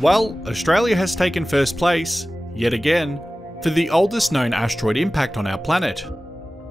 Well, Australia has taken first place, yet again, for the oldest known asteroid impact on our planet.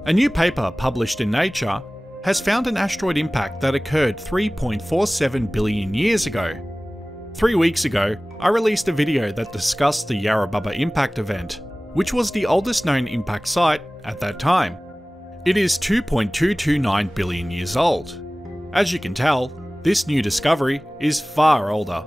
A new paper published in Nature has found an asteroid impact that occurred 3.47 billion years ago. Three weeks ago, I released a video that discussed the Yarrabubba impact event, which was the oldest known impact site at that time. It is 2.229 billion years old. As you can tell, this new discovery is far older.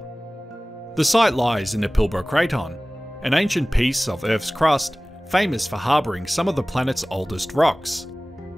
The site lies in the Pilbara Craton, an ancient piece of Earth's crust famous for harbouring some of the planet's oldest rocks.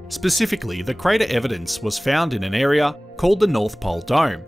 Specifically, the crater evidence was found in an area called the North Pole Dome,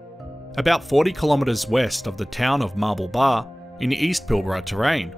about 40 kilometres west of the town of Marble Bar in the East Pilbara Terrane.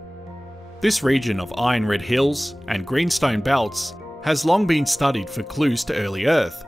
This region of iron red hills and greenstone belts has long been studied for clues to early Earth,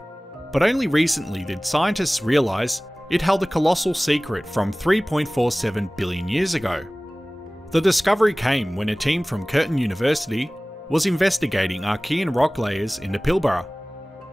but only recently did scientists realise it held a colossal secret from 3.47 billion years ago. The discovery came when a team from Curtin University was investigating Archean rock layers in the Pilbara.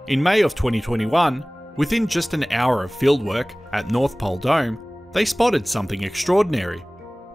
In May of 2021, within just an hour of fieldwork at North Pole Dome, they spotted something extraordinary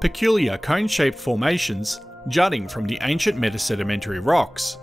peculiar cone shaped formations jutting from the ancient metasedimentary rocks.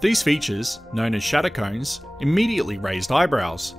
These features, known as shatter cones, immediately raised eyebrows.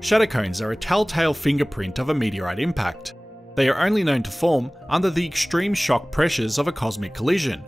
Shatter cones are a telltale fingerprint of a meteorite impact. They are only known to form under the extreme shock pressures of a cosmic collision.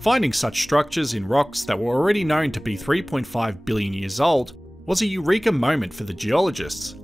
Finding such structures in rocks that were already known to be 3.5 billion years old was a eureka moment for the geologists.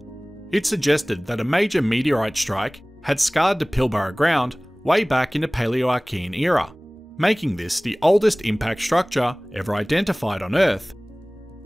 It suggested that a major meteorite strike had scarred the Pilbara ground way back in the Paleoarchean era, making this the oldest impact structure ever identified on Earth.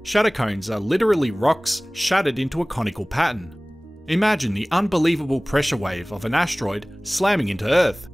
Shatter cones are literally rocks shattered into a conical pattern. Imagine the unbelievable pressure wave of an asteroid slamming into Earth.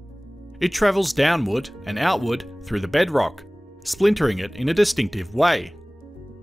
It travels downward and outward through the bedrock, splintering it in a distinctive way.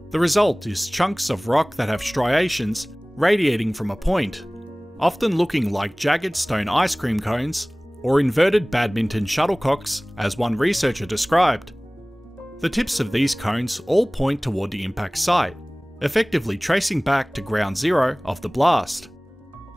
The result is chunks of rock that have striations radiating from a point, often looking like jagged stone ice cream cones or inverted badminton shuttlecocks, as one researcher described. The tips of these cones all point toward the impact site, effectively tracing back to ground zero of the blast.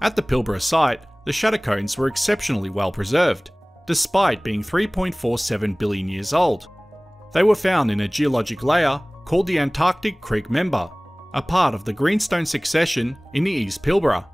At the Pilbara site, the shatter cones were exceptionally well preserved, despite being 3.47 billion years old. They were found in a geologic layer called the Antarctic Creek Member, a part of the Greenstone Succession in the East Pilbara.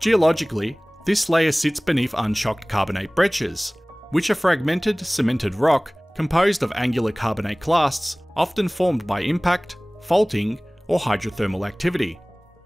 Geologically, this layer sits beneath unshocked carbonate breccias, which are fragmented cemented rock composed of angular carbonate clasts often formed by impact, faulting, or hydrothermal activity,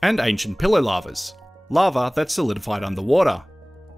and ancient pillow lavas, lava that solidified underwater,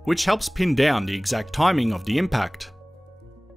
which helps pin down the exact timing of the impact.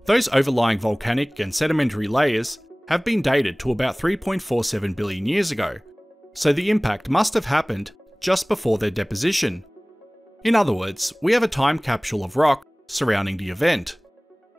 Those overlying volcanic and sedimentary layers have been dated to about 3.47 billion years ago, so the impact must have happened just before their deposition. In other words, we have a time capsule of rock surrounding the event.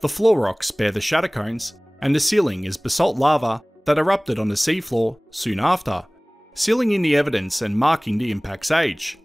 The floor rocks bear the shatter cones, and the ceiling is basalt lava that erupted on the seafloor soon after, sealing in the evidence and marking the impact's age.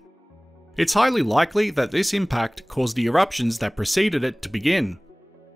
It's highly likely that this impact caused the eruptions that preceded it to begin.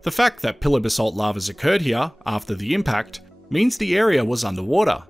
The fact that pillow basalt lavas occurred here after the impact means the area was underwater.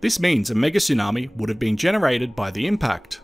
This means a mega tsunami would have been generated by the impact.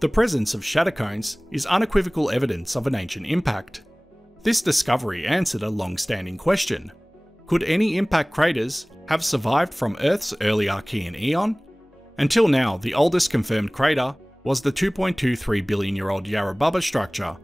The presence of shatter cones is unequivocal evidence of an ancient impact. This discovery answered a long-standing question. Could any impact craters have survived from Earth's early Archean eon? Until now, the oldest confirmed crater was the 2.23 billion year old Yarrabubba structure,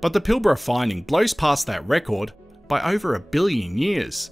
but the Pilbara finding blows past that record by over a billion years,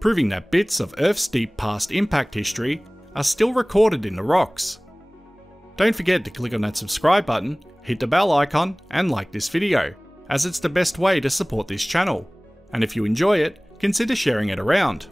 proving that bits of Earth's deep past impact history are still recorded in the rocks. Don't forget to click on that subscribe button, hit the bell icon, and like this video, as it's the best way to support this channel. And if you enjoy it, consider sharing it around.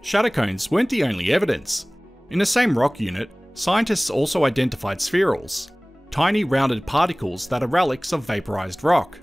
Shatter cones weren't the only evidence. In the same rock unit, scientists also identified spherules, tiny rounded particles that are relics of vaporized rock.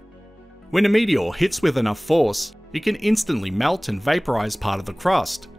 When a meteor hits with enough force, it can instantly melt and vaporize part of the crust.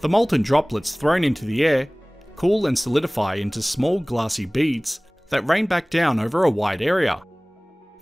The molten droplets thrown into the air cool and solidify into small glassy beads that rain back down over a wide area.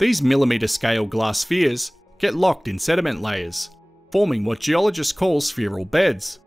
These millimeter scale glass spheres get locked in sediment layers, forming what geologists call spherule beds.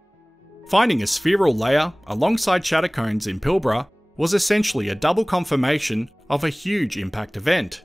Finding a spherule layer alongside shatter cones in Pilbara was essentially a double confirmation of a huge impact event.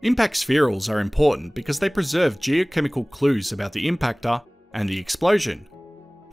Impact spherules are important because they preserve geochemical clues about the impactor and the explosion.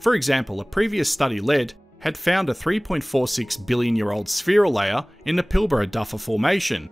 For example, a previous study led had found a 3.46 billion year old spherule layer in the Pilbara Duffer Formation,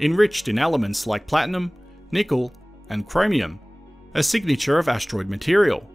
enriched in elements like platinum, nickel, and chromium, a signature of asteroid material.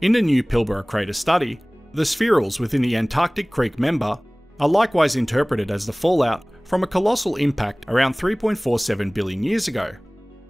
In the new Pilbara crater study, the spherules within the Antarctic Creek member are likewise interpreted as the fallout from a colossal impact around 3.47 billion years ago.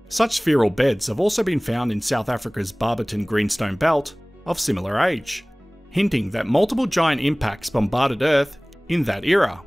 Such spherule beds have also been found in South Africa's Barberton Greenstone Belt of similar age, hinting that multiple giant impacts bombarded Earth in that era.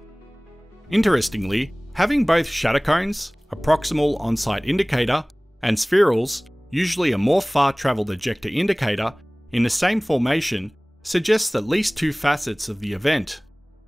Interestingly, having both shatter cones, a proximal on-site indicator, and spherules, usually a more far travelled ejecta indicator, in the same formation suggests at least two facets of the event.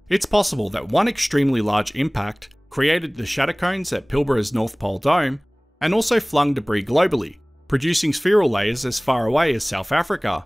It's possible that one extremely large impact created the shatter cones at Pilbara's North Pole Dome, and also flung debris globally, producing spherule layers as far away as South Africa.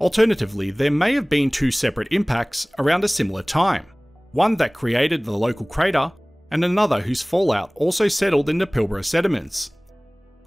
Alternatively, there may have been two separate impacts around a similar time, one that created the local crater, and another whose fallout also settled in the Pilbara sediments.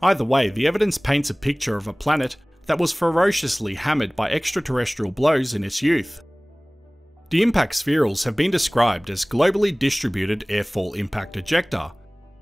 Either way, the evidence paints a picture of a planet that was ferociously hammered by extraterrestrial blows in its youth. The impact spherules have been described as globally distributed airfall impact ejecta,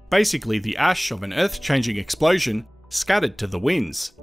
basically the ash of an earth-changing explosion scattered to the winds.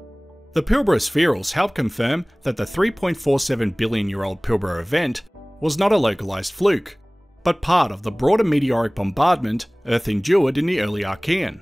The Pilbara spherules help confirm that the 3.47 billion year old Pilbara event was not a localised fluke, but part of the broader meteoric bombardment Earth endured in the early Archean.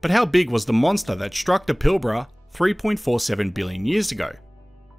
But how big was the monster that struck the Pilbara 3.47 billion years ago?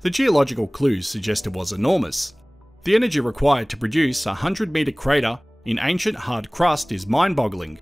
The geological clues suggest it was enormous. The energy required to produce a 100 metre crater in ancient hard crust is mind boggling.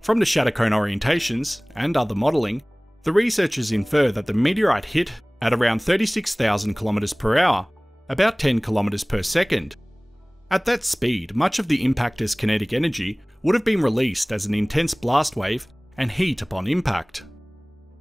From the shatter cone orientations and other modelling, the researchers infer that the meteorite hit at around 36,000 km per hour, about 10 km per second. At that speed, much of the impactor's kinetic energy would have been released as an intense blast wave and heat upon impact.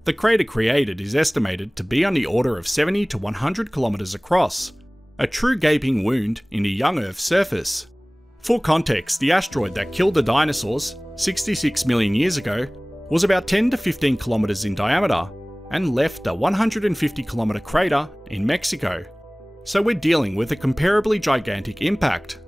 The crater created is estimated to be on the order of 70 to 100 kilometers across, a true gaping wound in the young Earth's surface. For context, the asteroid that killed the dinosaurs 66 million years ago was about 10 to 15 kilometers in diameter and left a 150 kilometer crater in Mexico. So we're dealing with a comparably gigantic impact.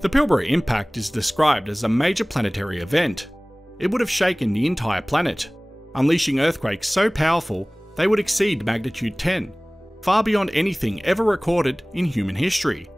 The Pilbara impact is described as a major planetary event, it would have shaken the entire planet, unleashing earthquakes so powerful they would exceed magnitude 10, far beyond anything ever recorded in human history.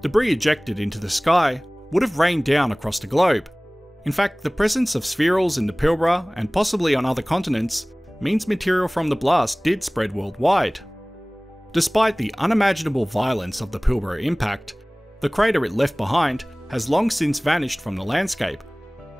Debris ejected into the sky would have rained down across the globe. In fact, the presence of spherules in the Pilbara and possibly on other continents means material from the blast did spread worldwide. Despite the unimaginable violence of the Pilbara impact, the crater it left behind has long since vanished from the landscape,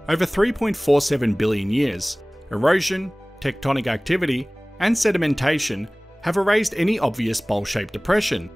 over 3.47 billion years, erosion, tectonic activity, and sedimentation have erased any obvious bowl-shaped depression,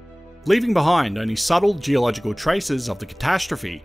leaving behind only subtle geological traces of the catastrophe.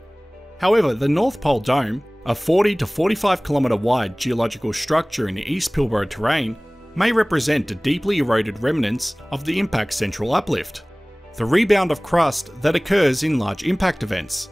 However, the North Pole Dome, a 40 to 45 kilometre wide geological structure in the East Pilbara Terrane, may represent the deeply eroded remnants of the impact central uplift, the rebound of crust that occurs in large impact events.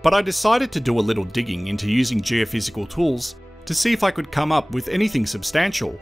But I decided to do a little digging into using geophysical tools to see if I could come up with anything substantial.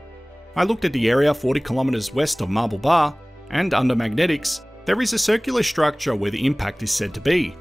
I looked at the area 40 kilometers west of Marble Bar, and under magnetics, there is a circular structure where the impact is said to be.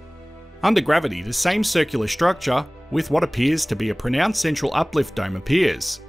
Under gravity, the same circular structure with what appears to be a pronounced central uplift dome appears.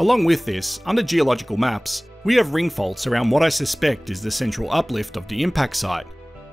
Along with this, under geological maps, we have ring faults around what I suspect is the central uplift of the impact site.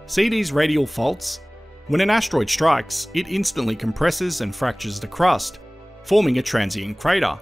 See these radial faults? When an asteroid strikes, it instantly compresses and fractures the crust, forming a transient crater.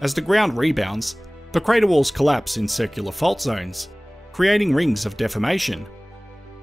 As the ground rebounds, the crater walls collapse in circular fault zones, creating rings of deformation.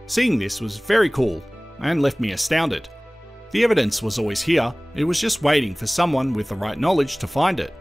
Seeing this was very cool, and left me astounded. The evidence was always here, it was just waiting for someone with the right knowledge to find it.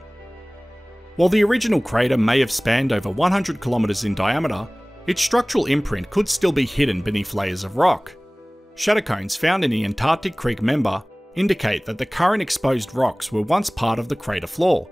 While the original crater may have spanned over 100 kilometers in diameter, its structural imprint could still be hidden beneath layers of rock. Shatter cones found in the Antarctic Creek member indicate that the current exposed rocks were once part of the crater floor,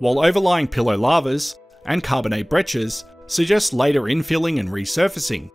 while overlying pillow lavas and carbonate breccias suggest later infilling and resurfacing.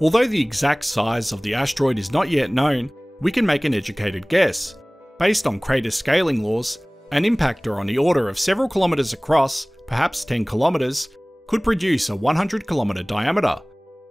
Although the exact size of the asteroid is not yet known, we can make an educated guess. Based on crater scaling laws, An impactor on the order of several kilometres across, perhaps 10 kilometres, could produce a 100 kilometre diameter,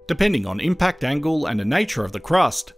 depending on impact angle and the nature of the crust.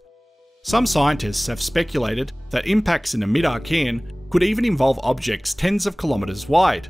Some scientists have speculated that impacts in the mid-Archean could even involve objects tens of kilometres wide.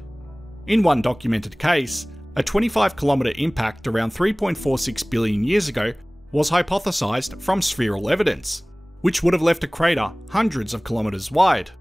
In one documented case, a 25 kilometre impact around 3.46 billion years ago was hypothesised from spherule evidence, which would have left a crater hundreds of kilometres wide,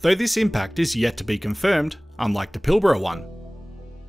though this impact is yet to be confirmed, unlike the Pilbara one.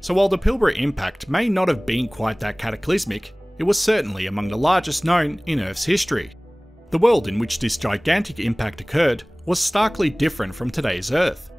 So while the Pilbara impact may not have been quite that cataclysmic, it was certainly among the largest known in Earth's history. The world in which this gigantic impact occurred was starkly different from today's Earth.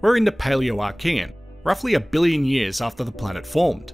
We're in the Paleoarchean, roughly a billion years after the planet formed.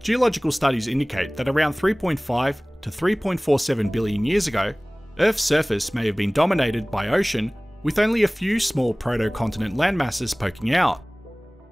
Geological studies indicate that around 3.5 to 3.47 billion years ago, Earth's surface may have been dominated by ocean with only a few small proto-continent landmasses poking out.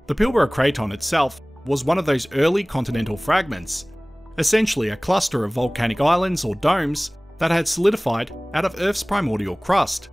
The Pilbara Craton itself was one of those early continental fragments, essentially a cluster of volcanic islands or domes that had solidified out of Earth's primordial crust.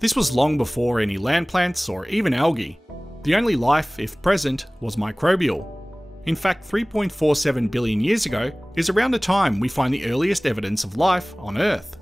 This was long before any land plants or even algae. The only life, if present, was microbial. In fact, 3.47 billion years ago is around the time we find the earliest evidence of life on Earth.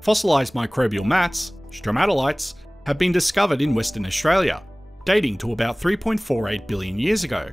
Fossilised microbial mats, stromatolites, have been discovered in Western Australia, dating to about 3.48 billion years ago.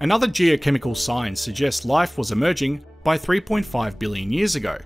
Another geochemical sign suggests life was emerging by 3.5 billion years ago.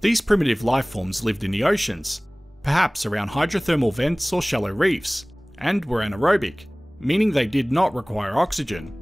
These primitive life forms lived in the oceans, perhaps around hydrothermal vents or shallow reefs, and were anaerobic, meaning they did not require oxygen.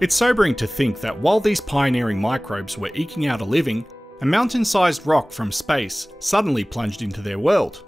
It's sobering to think that while these pioneering microbes were eking out a living, a mountain sized rock from space suddenly plunged into their world.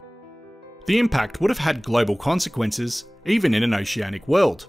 The impact would have had global consequences, even in an oceanic world.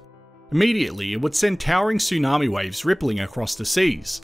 Immediately, it would send towering tsunami waves rippling across the seas.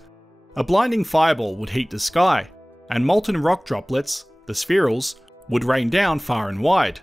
A blinding fireball would heat the sky, and molten rock droplets, the spherules, would rain down far and wide.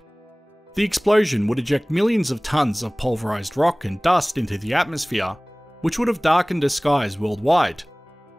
The explosion would eject millions of tons of pulverized rock and dust into the atmosphere, which would have darkened the skies worldwide.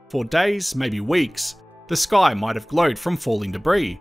For days, maybe weeks, the sky might have glowed from falling debris,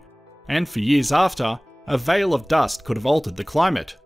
and for years after, a veil of dust could have altered the climate.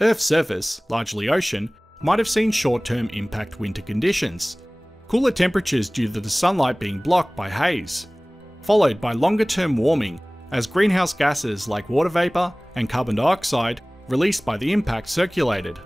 Earth's surface, largely ocean, might have seen short-term impact winter conditions, cooler temperatures due to the sunlight being blocked by haze, followed by longer term warming as greenhouse gases like water vapour and carbon dioxide released by the impact circulated.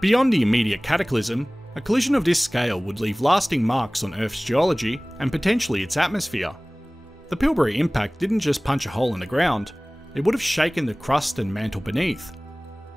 Beyond the immediate cataclysm, a collision of this scale would leave lasting marks on Earth's geology and potentially its atmosphere. The Pilbara impact didn't just punch a hole in the ground, it would have shaken the crust and mantle beneath.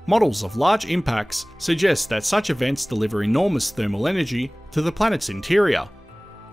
Models of large impacts suggest that such events deliver enormous thermal energy to the planet's interior,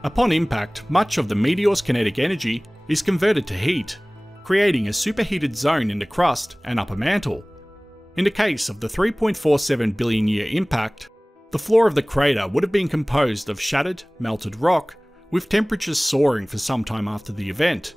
Upon impact, much of the meteor's kinetic energy is converted to heat, creating a superheated zone in the crust and upper mantle. In the case of the 3.47 billion year impact, the floor of the crater would have been composed of shattered, melted rock, with temperatures soaring for some time after the event.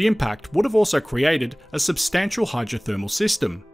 The impact would have also created a substantial hydrothermal system.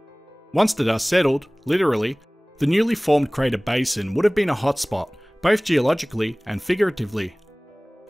Once the dust settled, literally, the newly formed crater basin would have been a hotspot both geologically and figuratively.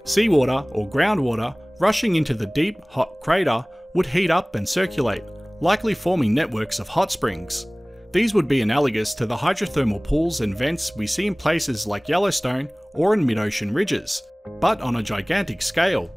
Seawater or groundwater rushing into the deep, hot crater would heat up and circulate, likely forming networks of hot springs. These would be analogous to the hydrothermal pools and vents we see in places like Yellowstone or in mid-ocean ridges, but on a gigantic scale.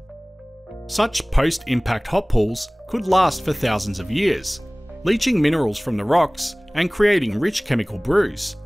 Such post-impact hot pools could last for thousands of years, leaching minerals from the rocks and creating rich chemical brews.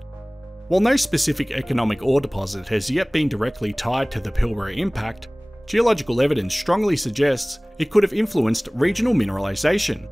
While no specific economic ore deposit has yet been directly tied to the Pilbara impact, geological evidence strongly suggests it could have influenced regional mineralisation.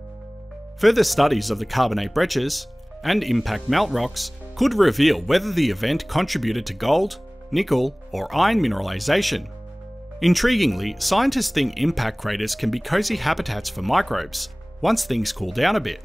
Further studies of the carbonate breccias and impact melt rocks could reveal whether the event contributed to gold, nickel, or iron mineralisation. Intriguingly, scientists think impact craters can be cosy habitats for microbes once things cool down a bit.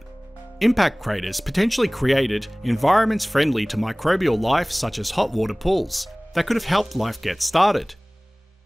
Impact craters potentially created environments friendly to microbial life such as hot water pools that could have helped life get started.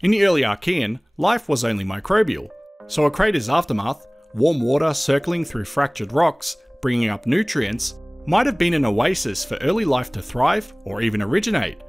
In the early Archean, life was only microbial, so a crater's aftermath, warm water circling through fractured rocks, bringing up nutrients, might have been an oasis for early life to thrive or even originate.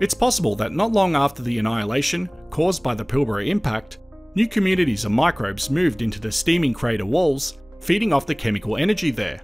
It's possible that not long after the annihilation caused by the Pilbara impact, new communities of microbes moved into the steaming crater walls feeding off the chemical energy there.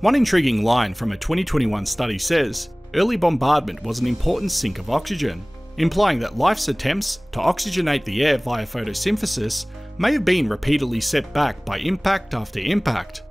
One intriguing line from a 2021 study says, early bombardment was an important sink of oxygen, implying that life's attempts to oxygenate the air via photosynthesis may have been repeatedly set back by impact after impact.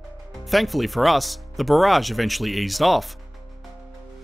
Thankfully for us, the barrage eventually eased off.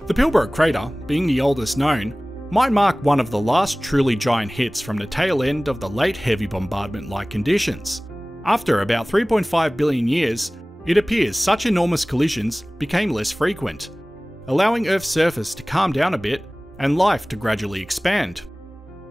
The Pilbara crater, being the oldest known, might mark one of the last truly giant hits from the tail end of the late heavy bombardment like conditions. After about 3.5 billion years, it appears such enormous collisions became less frequent, allowing Earth's surface to calm down a bit and life to gradually expand.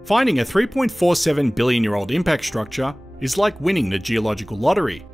Finding a 3.47 billion year old impact structure is like winning the geological lottery.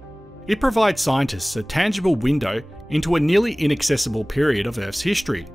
It provides scientists a tangible window into a nearly inaccessible period of Earth's history.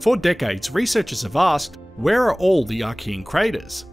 For decades, researchers have asked, where are all the Archean craters?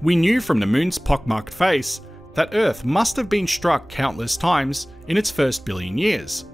We knew from the moon's pockmarked face that Earth must have been struck countless times in its first billion years.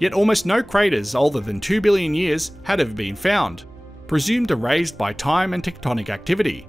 Yet almost no craters older than 2 billion years had ever been found, presumed erased by time and tectonic activity.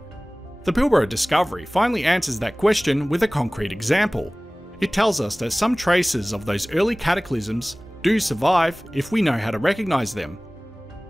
The Pilbara discovery finally answers that question with a concrete example. It tells us that some traces of those early cataclysms do survive if we know how to recognise them.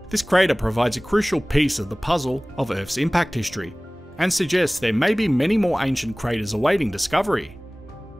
This crater provides a crucial piece of the puzzle of Earth's impact history, and suggests there may be many more ancient craters awaiting discovery.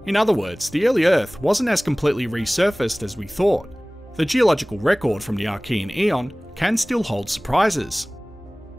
In other words, the early Earth wasn't as completely resurfaced as we thought. The geological record from the Archean Eon can still hold surprises.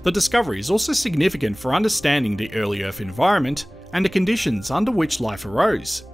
The discovery is also significant for understanding the early Earth environment and the conditions under which life arose.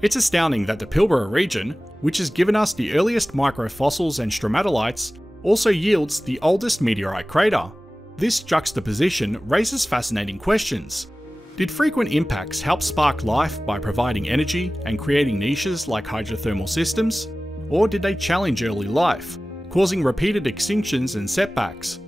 It's astounding that the Pilbara region, which has given us the earliest microfossils and stromatolites, also yields the oldest meteorite crater. This juxtaposition raises fascinating questions. Did frequent impacts help spark life by providing energy and creating niches like hydrothermal systems? Or did they challenge early life, causing repeated extinctions and setbacks?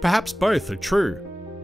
Perhaps both are true.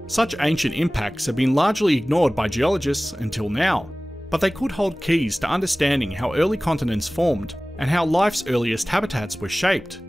Such ancient impacts have been largely ignored by geologists until now, but they could hold keys to understanding how early continents formed and how life's earliest habitats were shaped.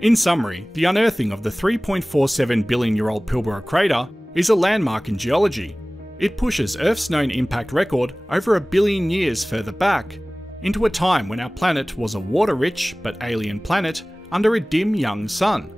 In summary, the unearthing of the 3.47 billion year old Pilbara crater is a landmark in geology. It pushes Earth's known impact record over a billion years further back, into a time when our planet was a water rich but alien planet under a dim young sun.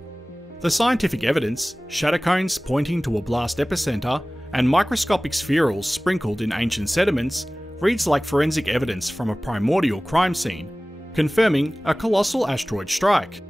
The scientific evidence, shatter cones pointing to a blast epicenter, and microscopic spherules sprinkled in ancient sediments, reads like forensic evidence from a primordial crime scene, confirming a colossal asteroid strike.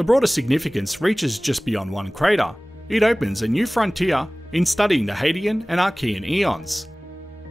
The broader significance reaches just beyond one crater. It opens a new frontier in studying the Hadean and Archean eons.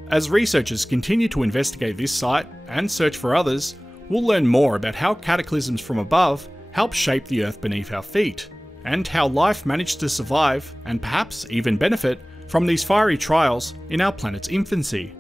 As researchers continue to investigate this site and search for others, we'll learn more about how cataclysms from above help shape the earth beneath our feet, and how life managed to survive and perhaps even benefit from these fiery trials in our planet's infancy.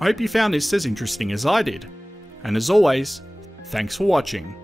I hope you found this as interesting as I did, and as always, thanks for watching.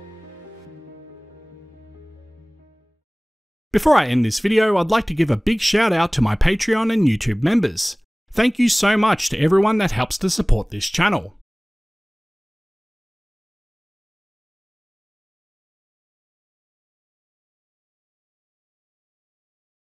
Before I end this video, I'd like to give a big shout out to my Patreon and YouTube members. Thank you so much to everyone that helps to support this channel.